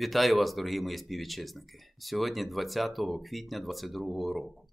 Вітаю вас, дорогі мої співвітчизники. Сьогодні 20 квітня 2022 року.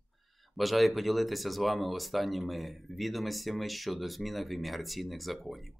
Бажаю поділитися з вами останніми відомостями щодо змінах в імміграційних законів.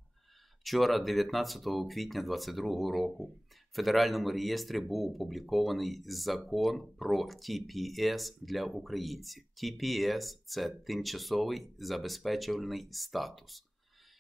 Вчора, 19 квітня 2022 року, в Федеральному реєстрі був опублікований закон про TPS для українців. TPS це тимчасовий забезпечувальний статус,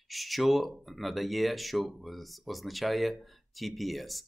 що надає, що означає TPS.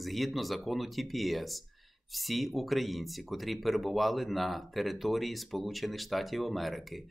Згідно закону TPS, всі українці, котрі перебували на території Сполучених Штатів Америки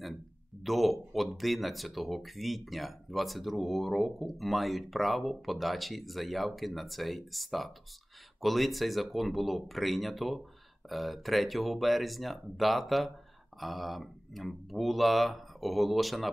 е, до 11 квітня 2022 року, мають право подачі заявки на цей статус. Коли цей закон було прийнято 3 е, березня, дата була оголошена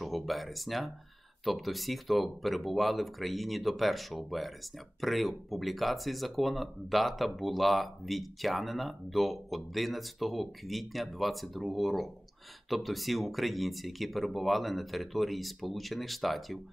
1 березня. Тобто всі, хто перебували в країні до 1 березня. При публікації закону дата була відтянена до 11 квітня 2022 року. Тобто всі українці, які перебували на території Сполучених Штатів,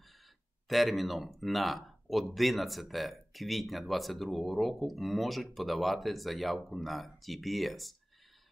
терміном на 11 квітня 2022 року можуть подавати заявку на TPS.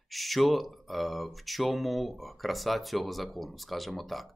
Що е, в чому краса цього закону, скажімо так.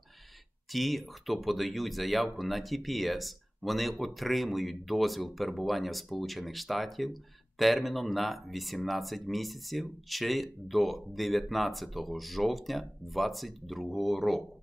Ті, хто подають заявку на TPS, вони отримують дозвіл перебування в Сполучених Штатів терміном на 18 місяців чи до 19 жовтня 2022 року.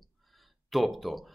Тобто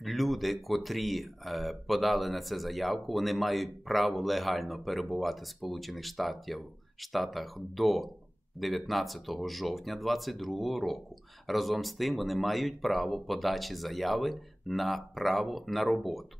люди, котрі е, подали на це заявку, вони мають право легально перебувати в Сполучених Штатів, Штатах до 19 жовтня 2022 року. Разом з тим вони мають право подачі заяви на право на роботу.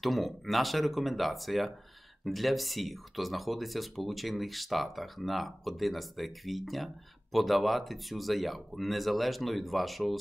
Тому наша рекомендація для всіх, хто знаходиться в Сполучених Штатах на 11 квітня, подавати цю заявку незалежно від вашого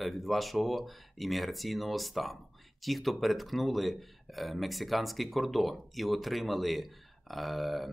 від вашого імміграційного стану. Ті, хто переткнули е, мексиканський кордон і отримали е,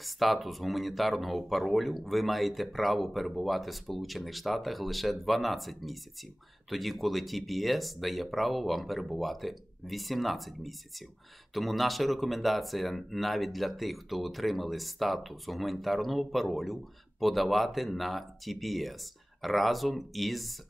статус гуманітарного паролю, ви маєте право перебувати в Сполучених Штатах лише 12 місяців, тоді коли TPS дає право вам перебувати 18 місяців. Тому наша рекомендація навіть для тих, хто отримали статус гуманітарного паролю, подавати на TPS разом із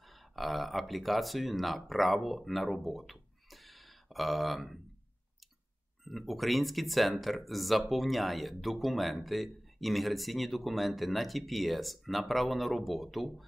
аплікацією на право на роботу. Український центр заповняє документи, імміграційні документи на ТПС, на право на роботу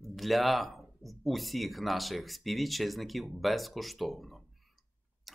для усіх наших співвітчизників безкоштовно.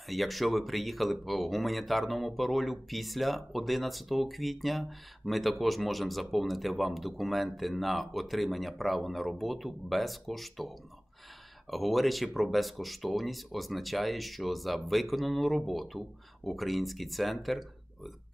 Якщо ви приїхали по гуманітарному паролю після 11 квітня, ми також можемо заповнити вам документи на отримання права на роботу безкоштовно. Говорячи про безкоштовність, означає, що за виконану роботу український центр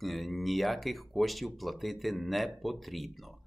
е, ніяких коштів платити не потрібно.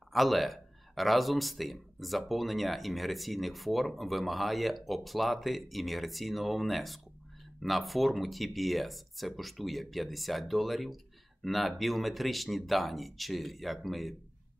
Але разом з тим, заповнення імміграційних форм вимагає оплати імміграційного внеску. На форму TPS це коштує 50 доларів. На біометричні дані, чи як ми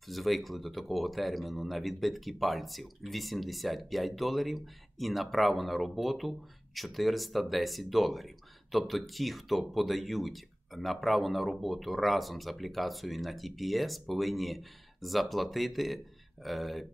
звикли до такого терміну на відбитки пальців 85 доларів, і на право на роботу 410 доларів. Тобто ті, хто подають на право на роботу разом з аплікацією на TPS, повинні заплатити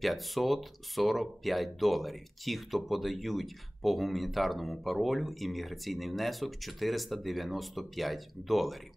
545 е, доларів. Ті, хто подають по гуманітарному паролю, імміграційний внесок 495 доларів.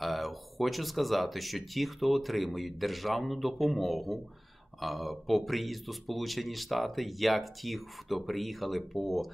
Е, хочу сказати, що ті, хто отримують державну допомогу е, по приїзду Сполучені Штати, як ті, хто приїхали по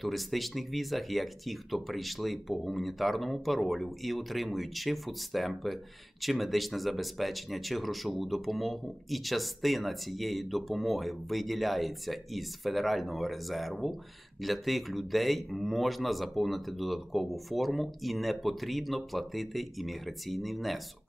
туристичних візах, як ті, хто прийшли по гуманітарному паролю і отримують чи food stampи, чи медичне забезпечення, чи грошову допомогу, і частина цієї допомоги виділяється із Федерального резерву. Для тих людей можна заповнити додаткову форму і не потрібно платити імміграційний внесок.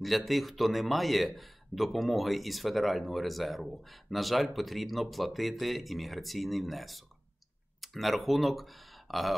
Для тих, хто не має допомоги із Федерального резерву, на жаль, потрібно платити імміграційний внесок. На рахунок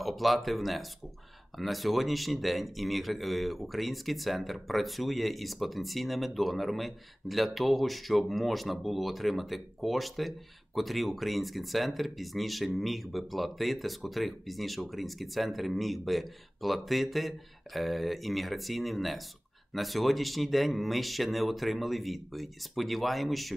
оплати внеску. На сьогоднішній день е, Український центр працює із потенційними донорами для того, щоб можна було отримати кошти, котрі український центр пізніше міг би платити, з котрих пізніше український центр міг би платити е, імміграційний внесок. На сьогоднішній день ми ще не отримали відповіді. Сподіваємось, що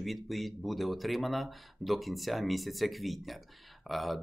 відповідь буде отримана до кінця місяця квітня.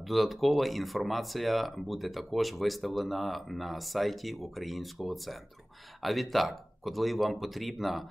Додаткова інформація буде також виставлена на сайті Українського центру. А відтак, коли вам потрібна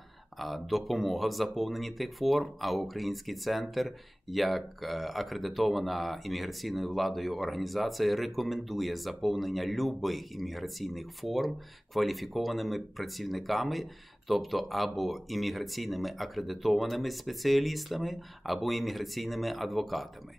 допомога в заповненні тих форм, а Український центр, як е, акредитована імміграційною владою організація, рекомендує заповнення любих імміграційних форм кваліфікованими працівниками. Тобто або імміграційними акредитованими спеціалістами, або імміграційними адвокатами.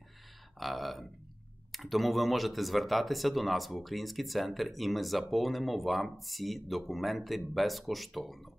Тому ви можете звертатися до нас в Український центр, і ми заповнимо вам ці документи безкоштовно.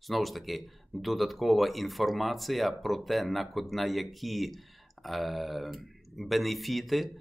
Знову ж таки, додаткова інформація про те, на на які е, бенефіти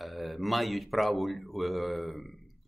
е, мають право е,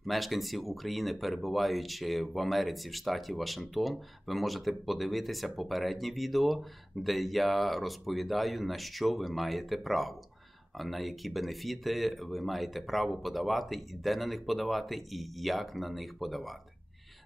мешканці України, перебуваючи в Америці в штаті Вашингтон. Ви можете подивитися попереднє відео, де я розповідаю, на що ви маєте право на які бенефіти ви маєте право подавати, і де на них подавати, і як на них подавати.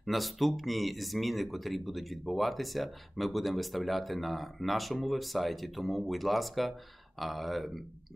Наступні зміни, котрі будуть відбуватися, ми будемо виставляти на нашому вебсайті. Тому, будь ласка,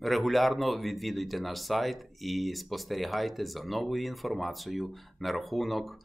регулярно відвідуйте наш сайт і спостерігайте за новою інформацією на рахунок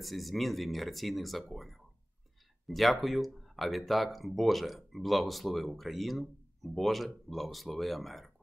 змін в імміграційних законах. Дякую. А відтак, Боже, благослови Україну. Боже, благослови Америку.